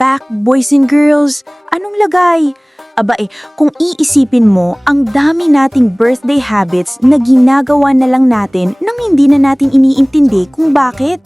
fact, boys and girls, anong lagay? Aba eh, kung iisipin mo, ang dami nating birthday habits na ginagawa na lang natin nang hindi na natin iniintindi kung bakit.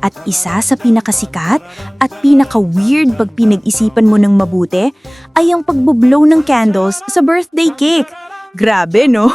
At isa sa pinakasikat at pinaka-weird pag pinag-isipan mo ng mabuti ay ang pagbublow ng candles sa birthday cake. Grabe, no?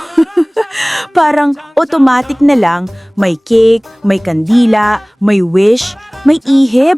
Parang automatic na lang, may cake, may kandila, may wish, may ihip.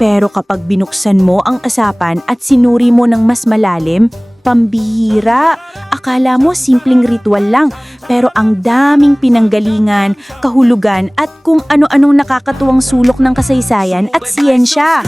Pero kapag binuksan mo ang asapan at sinuri mo ng mas malalim, pambihira. Akala mo simpleng ritual lang, pero ang daming pinanggalingan, kahulugan at kung ano-anong nakakatuwang sulok ng kasaysayan at siyensya.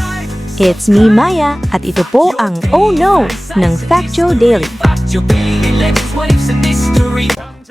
It's me, Maya, at ito po ang Oh No ng Factio Daily.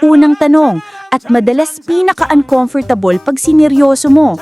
Unang tanong, at madalas pinaka-uncomfortable pag sineryoso mo.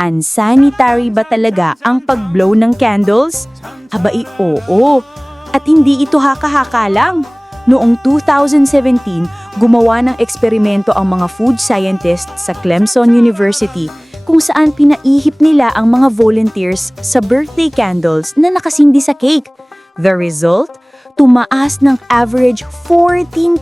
Unsanitary ba talaga ang pag-blow ng candles? Abay, oo. At hindi ito haka-haka lang. Noong 2017, gumawa ng eksperimento ang mga food scientists sa Clemson University kung saan pinaihip nila ang mga volunteers sa birthday candles na nakasindi sa cake. The result? Tumaas ng average 14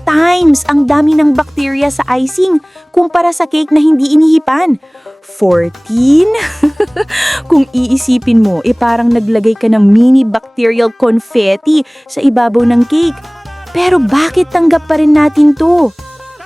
times ang dami ng bacteria sa icing kumpara sa cake na hindi inihipan. 14? Kung iisipin mo, eh parang naglagay ka ng mini bacterial confetti sa ibabaw ng cake. Pero bakit tanggap pa rin natin to?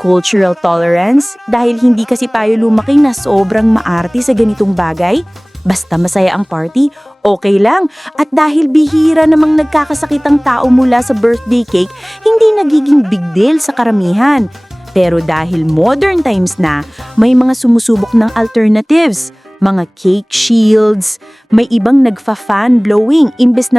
Cultural tolerance? Dahil hindi kasi tayo lumaki na sobrang maarte sa ganitong bagay? Basta masaya ang party, okay lang. At dahil bihira namang nagkakasakit ang tao mula sa birthday cake, hindi nagiging big deal sa karamihan. Pero dahil modern times na, may mga sumusubok ng alternatives. Mga cake shields, may ibang nagfa-fan blowing imbes na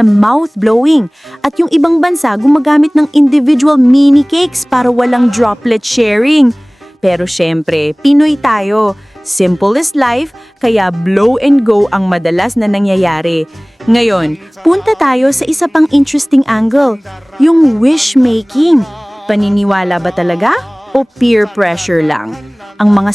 mouth blowing. At yung ibang bansa gumagamit ng individual mini cakes para walang droplet sharing. Pero syempre, Pinoy tayo. Simple is life, kaya blow and go ang madalas na nangyayari. Ngayon, punta tayo sa isa pang interesting angle, yung wish making. Paniniwala ba talaga? O peer pressure lang? Ang mga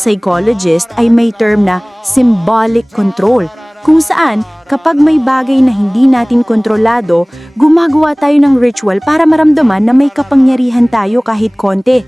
psychologist ay may term na symbolic control, kung saan kapag may bagay na hindi natin kontrolado, gumagawa tayo ng ritual para maramdaman na may kapangyarihan tayo kahit konti.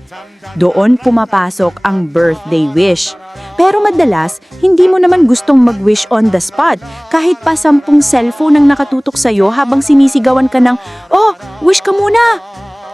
Doon pumapasok ang birthday wish. Pero madalas, hindi mo naman gustong mag-wish on the spot kahit pa sampung cellphone ang nakatutok sa'yo habang sinisigawan ka ng, Oh, wish ka muna!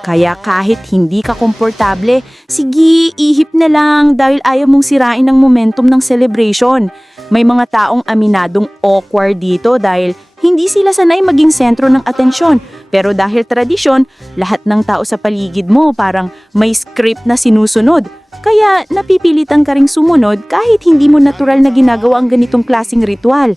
Kaya kahit hindi ka komportable, sige, ihip na lang dahil ayaw mong sirain ang momentum ng celebration. May mga taong aminadong awkward dito dahil hindi sila sanay maging sentro ng atensyon. Pero dahil tradisyon, lahat ng tao sa paligid mo parang may script na sinusunod. Kaya napipilitan ka ring sumunod kahit hindi mo natural na ginagawa ang ganitong klasing ritual.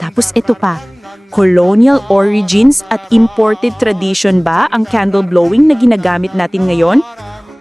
Tapos ito pa, colonial origins at imported tradition ba ang candle blowing na ginagamit natin ngayon?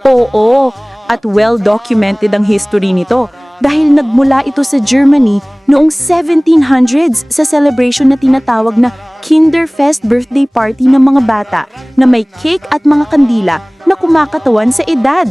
Oo, at well documented ang history nito dahil nagmula ito sa Germany noong 1700s sa celebration na tinatawag na Kinderfest birthday party ng mga bata na may cake at mga kandila na kumakatawan sa edad.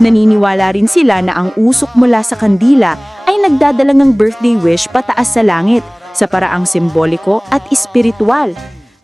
Naniniwala rin sila na ang usok mula sa kandila ay nagdadala ng birthday wish pataas sa langit sa paraang simboliko at espiritual.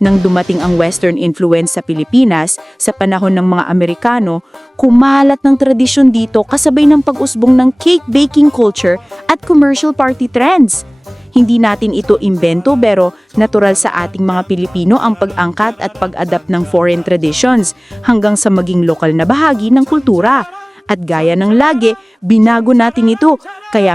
Nang dumating ang Western influence sa Pilipinas sa panahon ng mga Amerikano, kumalat ng tradisyon dito kasabay ng pag-usbong ng cake baking culture at commercial party trends. Hindi natin ito imbento pero natural sa ating mga Pilipino ang pag-angkat at pag-adapt ng foreign traditions hanggang sa maging lokal na bahagi ng kultura. At gaya ng lagi, binago natin ito. Kaya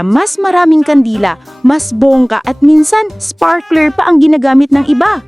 mas maraming kandila, mas bongga at minsan sparkler pa ang ginagamit ng iba.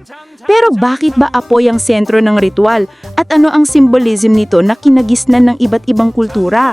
Pero bakit ba apoy ang sentro ng ritual? At ano ang symbolism nito na kinagisnan ng iba't ibang kultura?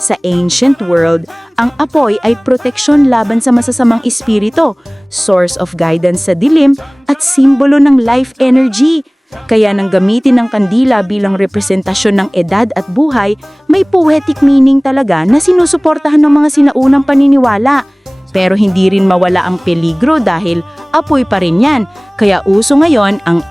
Sa ancient world, ang apoy ay proteksyon laban sa masasamang espiritu, source of guidance sa dilim, at simbolo ng life energy. Kaya nang gamitin ng kandila bilang representasyon ng edad at buhay, may poetic meaning talaga na sinusuportahan ng mga sinaunang paniniwala. Pero hindi rin mawala ang peligro dahil apoy pa rin yan. Kaya uso ngayon ang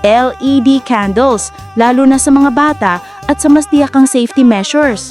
LED candles, lalo na sa mga bata at sa mas tiyakang safety measures.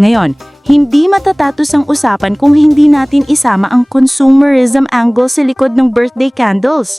Ngayon, hindi matatatos ang usapan kung hindi natin isama ang consumerism angle sa likod ng birthday candles.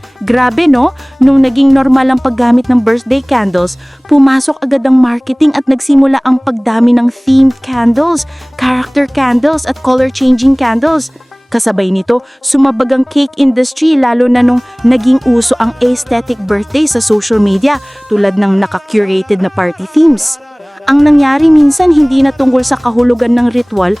Grabe no, nung naging normal ang paggamit ng birthday candles, pumasok agad ang marketing at nagsimula ang pagdami ng themed candles, character candles at color-changing candles. Kasabay nito, sumabag ang cake industry lalo na nung naging uso ang aesthetic birthday sa social media tulad ng naka-curated na party themes. Ang nangyari minsan hindi na tungkol sa kahulugan ng ritual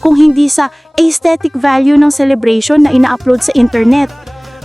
kung hindi sa aesthetic value ng celebration na ina-upload sa internet.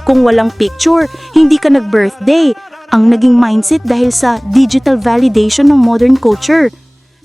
Kung walang picture, hindi ka nag-birthday. Ang naging mindset dahil sa digital validation ng modern culture.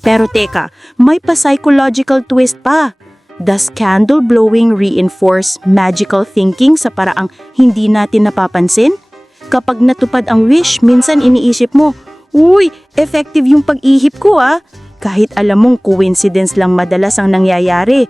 Pero teka, may pa-psychological twist pa. Does candle blowing reinforce magical thinking sa paraang hindi natin napapansin? Kapag natupad ang wish, minsan iniisip mo, Uy, effective yung pag-ihip ko ah. Kahit alam mong coincidence lang madalas ang nangyayari.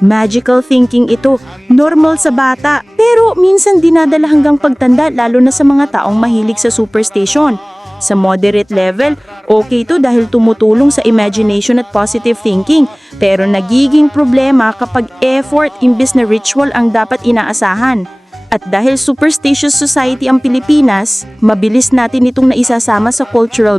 Magical thinking ito, normal sa bata, pero minsan dinadala hanggang pagtanda lalo na sa mga taong mahilig sa superstition. Sa moderate level, okay to dahil tumutulong sa imagination at positive thinking. Pero nagiging problema kapag effort imbes na ritual ang dapat inaasahan. At dahil superstitious society ang Pilipinas, mabilis natin itong naisasama sa cultural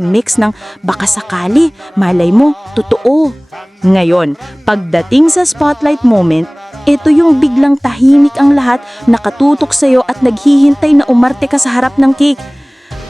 mix ng baka sakali, malay mo, totoo. Ngayon, pagdating sa spotlight moment, ito yung biglang tahimik ang lahat, nakatutok sa'yo at naghihintay na umarte ka sa harap ng cake.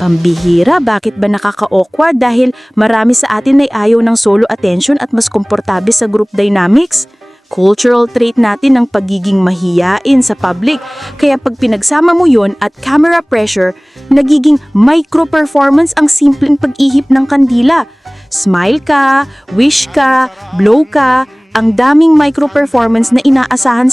Pambihira, bakit ba nakaka-awkward dahil marami sa atin ay ayaw ng solo attention at mas komportable sa group dynamics? Cultural trait natin ang pagiging mahiyain sa public. Kaya pag pinagsama mo yon at camera pressure, nagiging micro-performance ang simpleng pag-ihip ng kandila. Smile ka, wish ka, blow ka, ang daming micro-performance na inaasahan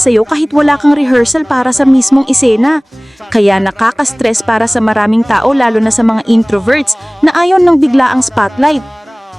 sa'yo kahit wala kang rehearsal para sa mismong isena. Kaya nakaka-stress para sa maraming tao lalo na sa mga introverts na ayaw ng biglaang spotlight.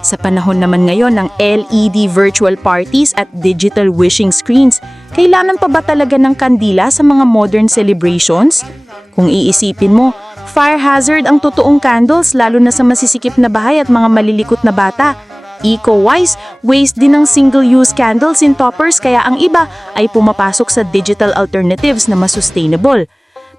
Sa panahon naman ngayon ng LED virtual parties at digital wishing screens, kailangan pa ba talaga ng kandila sa mga modern celebrations? Kung iisipin mo, fire hazard ang totoong candles lalo na sa masisikip na bahay at mga malilikot na bata. Eco-wise, waste din ng single-use candles in toppers kaya ang iba ay pumapasok sa digital alternatives na mas sustainable.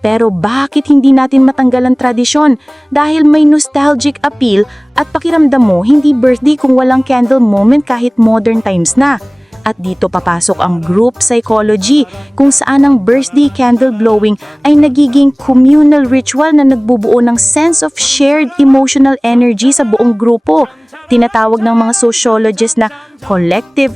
Pero bakit hindi natin matanggal ang tradisyon? Dahil may nostalgic appeal at pakiramdam mo hindi birthday kung walang candle moment kahit modern times na. At dito papasok ang group psychology kung saan ang birthday candle blowing ay nagiging communal ritual na nagbubuo ng sense of shared emotional energy sa buong grupo. Tinatawag ng mga sociologists na collective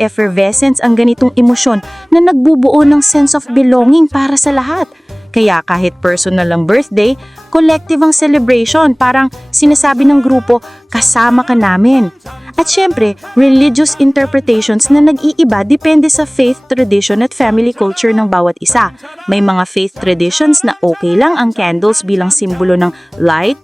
effervescence ang ganitong emosyon na nagbubuo ng sense of belonging para sa lahat. Kaya kahit personal ang birthday, collective ang celebration. Parang sinasabi ng grupo, kasama ka namin. At syempre, religious interpretations na nag-iiba depende sa faith tradition at family culture ng bawat isa. May mga faith traditions na okay lang ang candles bilang simbolo ng light,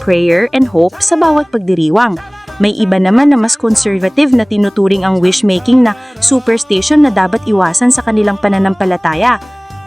prayer, and hope sa bawat pagdiriwang. May iba naman na mas conservative na tinuturing ang wishmaking na superstition na dapat iwasan sa kanilang pananampalataya.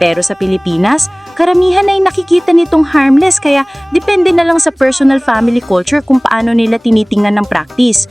Pero sa Pilipinas, karamihan ay nakikita nitong harmless kaya depende na lang sa personal family culture kung paano nila tinitingnan ng practice.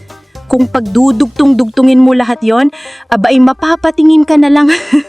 Kung pagdudugtong-dugtungin mo lahat yon, aba ay mapapatingin ka na lang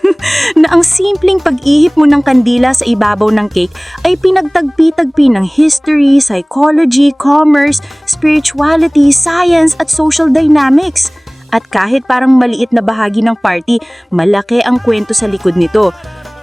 na ang simpleng pag-ihip mo ng kandila sa ibabaw ng cake ay pinagtagpi-tagpi ng history, psychology, commerce, spirituality, science at social dynamics. At kahit parang maliit na bahagi ng party, malaki ang kwento sa likod nito.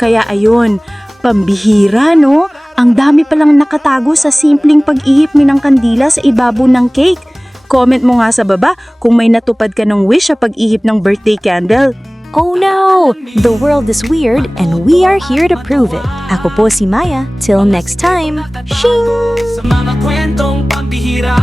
Kaya ayun, pambihira no? Ang dami palang nakatago sa simpleng pag-ihip ng kandila sa ibabaw ng cake. Comment mo nga sa baba kung may natupad ka ng wish sa pag-ihip ng birthday candle. Oh no! The world is weird and we are here to prove it. Ako po si Maya. Till next time. Shing! Sa mga kwentong pambihira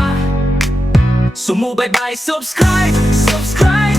Sumubaybay, subscribe, subscribe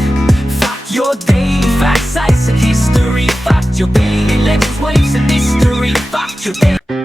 Fact your day, fact size and history Fact your day, legends, waves and mystery Fact your day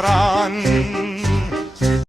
Tarara.